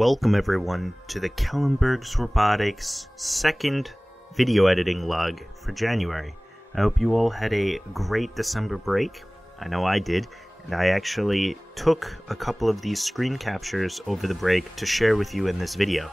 Welcome everyone to the Kellenberg's Robotics second video editing log for January. I hope you all had a great December break. I know I did, and I actually took a couple of these screen captures over the break to share with you in this video.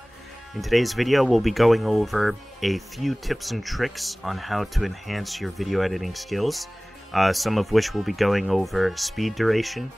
In today's video, we'll be going over a few tips and tricks on how to enhance your video editing skills, uh, some of which we'll be going over speed duration,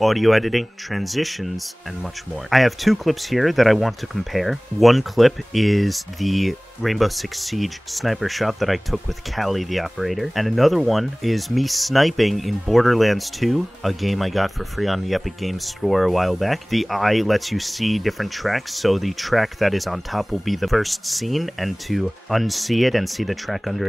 audio editing, transitions, and much more. I have two clips here that I want to compare. One clip is the Rainbow Six Siege sniper shot that I took with Kali the operator, and another one is me sniping in Borderlands 2, a game I got for free on the Epic Games Store a while back. The eye lets you see different tracks, so the track that is on top will be the first scene, and to unsee it and see the track under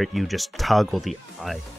it, you just toggle the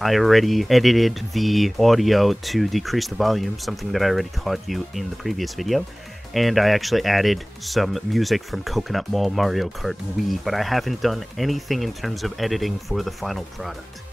I already edited the audio to decrease the volume, something that I already taught you in the previous video and I actually added some music from Coconut Mall Mario Kart Wii, but I haven't done anything in terms of editing for the final product.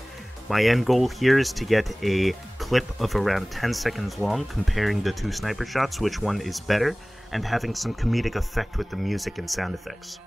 My end goal here is to get a clip of around 10 seconds long comparing the two sniper shots, which one is better, and having some comedic effect with the music and sound effects.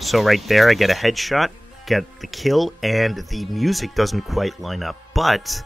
So right there I get a headshot, get the kill, and the music doesn't quite line up, but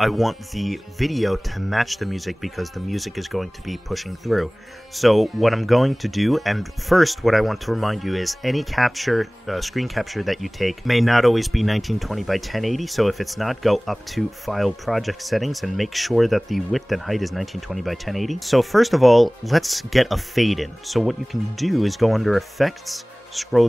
I want the video to match the music because the music is going to be pushing through. So what I'm going to do, and first what I want to remind you is any capture, uh, screen capture that you take may not always be 1920 by 1080, so if it's not, go up to File Project Settings and make sure that the width and height is 1920 by 1080. So first of all, let's get a fade in. So what you can do is go under Effects, scroll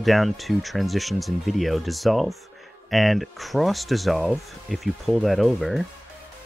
down to Transitions in Video, Dissolve, and Cross Dissolve, if you pull that over,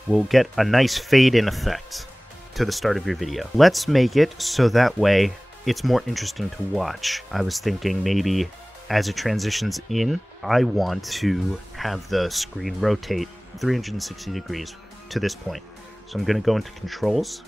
will get a nice fade in effect to the start of your video. Let's make it so that way it's more interesting to watch. I was thinking maybe as it transitions in, I want to have the screen rotate 360 degrees to this point. So I'm going to go into controls.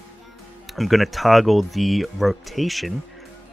I'm going to toggle the rotation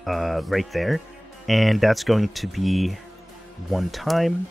uh, right there. And that's going to be one time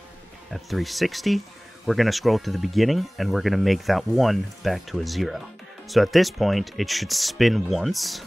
at 360 we're going to scroll to the beginning and we're going to make that 1 back to a 0. So at this point, it should spin once,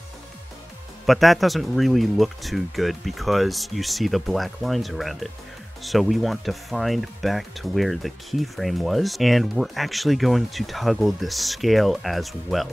but that doesn't really look too good because you see the black lines around it. So we want to find back to where the keyframe was, and we're actually going to toggle the scale as well.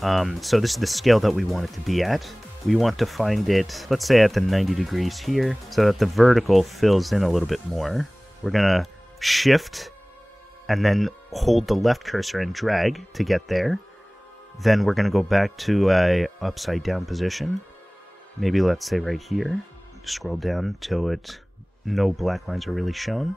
Um, so this is the scale that we want it to be at. We want to find it, let's say at the 90 degrees here, so that the vertical fills in a little bit more. We're going to shift and then hold the left cursor and drag to get there. Then we're going to go back to a upside down position. Maybe let's say right here. Scroll down till it no black lines are really shown.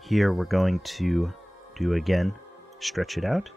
Here we're going to do again, stretch it out.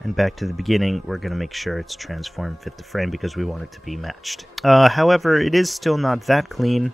And back to the beginning, we're going to make sure it's transform fit the frame because we want it to be matched. Uh, however, it is still not that clean.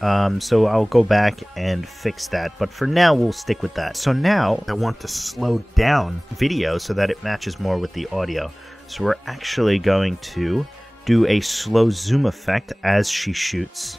Um, so I'll go back and fix that. But for now, we'll stick with that. So now I want to slow down video so that it matches more with the audio. So we're actually going to do a slow zoom effect as she shoots.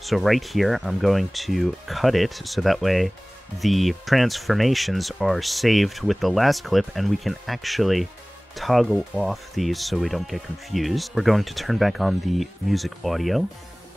So right here, I'm going to cut it so that way the transformations are saved with the last clip and we can actually toggle off these so we don't get confused. We're going to turn back on the music audio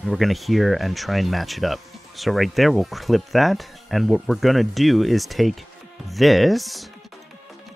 and we're going to hear and try and match it up. So right there, we'll clip that, and what we're going to do is take this,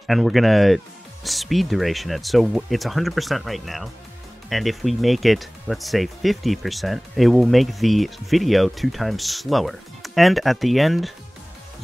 and we're going to speed duration it. So it's 100% right now, and if we make it, let's say 50%, it will make the video two times slower. And at the end,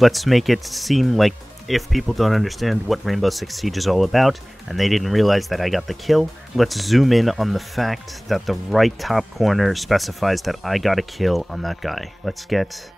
let's make it seem like if people don't understand what Rainbow Six Siege is all about, and they didn't realize that I got the kill, let's zoom in on the fact that the right top corner specifies that I got a kill on that guy. Let's get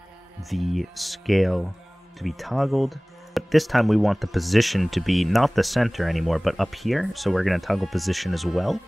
the scale to be toggled. But this time we want the position to be not the center anymore, but up here. So we're going to toggle position as well.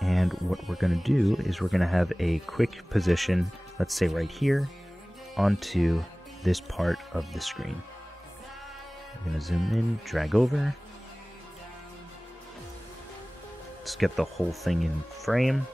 And what we're going to do is we're going to have a quick position, let's say right here, onto this part of the screen. I'm going to zoom in, drag over. Let's get the whole thing in frame.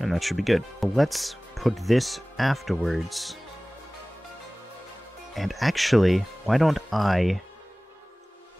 And that should be good. Let's put this afterwards. And actually, why don't I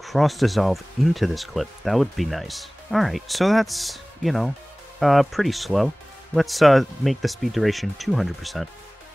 cross dissolve into this clip. That would be nice. Alright, so that's, you know, uh, pretty slow. Let's uh, make the speed duration 200%.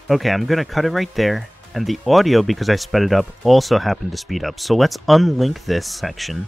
Okay, I'm going to cut it right there. And the audio, because I sped it up, also happened to speed up. So let's unlink this section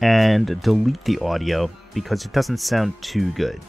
and delete the audio because it doesn't sound too good.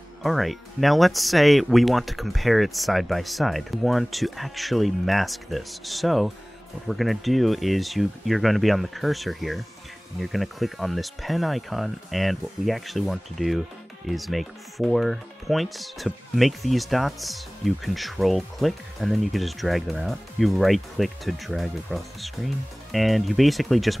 Alright, now let's say we want to compare it side by side. We want to actually mask this. So what we're going to do is you, you're going to be on the cursor here, and you're going to click on this pen icon, and what we actually want to do is make four points. To make these dots, you control click, and then you can just drag them out. You right click to drag across the screen, and you basically just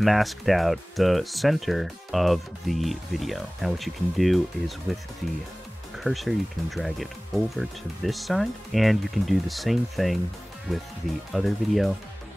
masked out the center of the video. Now what you can do is with the cursor, you can drag it over to this side, and you can do the same thing with the other video.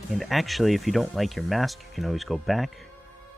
And actually, if you don't like your mask, you can always go back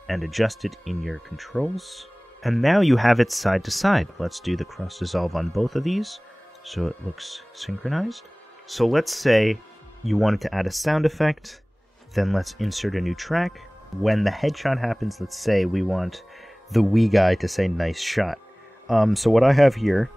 and adjust it in your controls. And now you have it side to side. Let's do the cross dissolve on both of these so it looks synchronized. So let's say you wanted to add a sound effect, then let's insert a new track. When the headshot happens, let's say we want the Wii guy to say nice shot. Um, so what I have here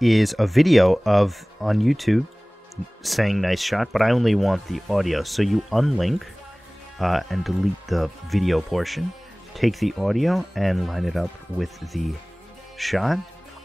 is a video of on YouTube saying nice shot, but I only want the audio. So you unlink uh, and delete the video portion take the audio and line it up with the shot.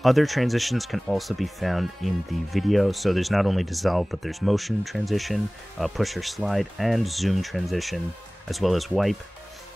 Other transitions can also be found in the video, so there's not only dissolve, but there's motion transition, uh, push or slide, and zoom transition, as well as wipe.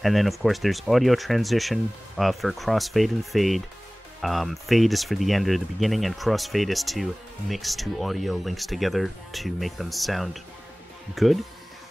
And then, of course, there's audio transition uh, for crossfade and fade. Um, fade is for the end or the beginning, and crossfade is to mix two audio links together to make them sound good.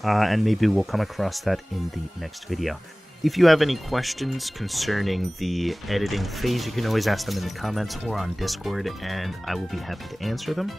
Uh, and maybe we'll come across that in the next video. If you have any questions concerning the editing phase, you can always ask them in the comments or on Discord, and I will be happy to answer them.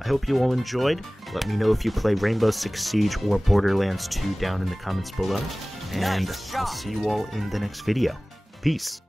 I hope you all enjoyed. Let me know if you play Rainbow Six Siege or Borderlands 2 down in the comments below, and nice I'll see you all in the next video. Peace.